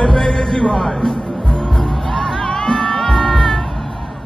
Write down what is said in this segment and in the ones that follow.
ভয় পেয়ে গেছি ভাই।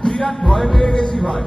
বিরাট ভয় পেয়ে গেছি ভাই।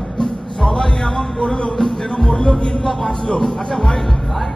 সবাই এমন করল যেন মরলো কিংবা বাঁচলো। আচ্ছা ভাই ভাই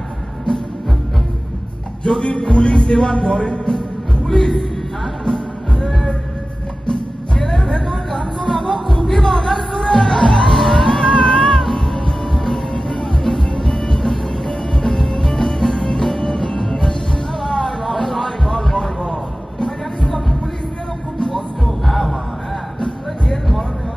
যদি পুলিশ এবার ধরে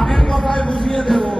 গানের কথায় বুঝিয়ে দেবো।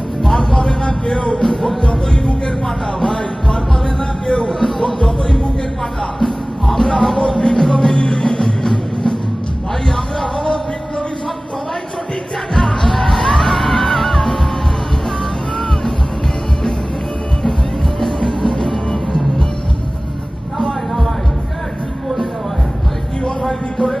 ভিতরে